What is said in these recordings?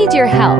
need your help.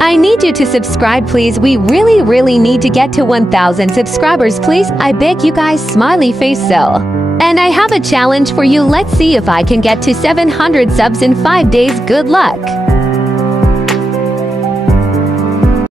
I need you to subscribe, please. We really, really need to get to 1,000 subscribers, please. I beg you guys, smiley face so. And I have a challenge for you. Let's see if I can get to 700 subs in 5 days. Good luck.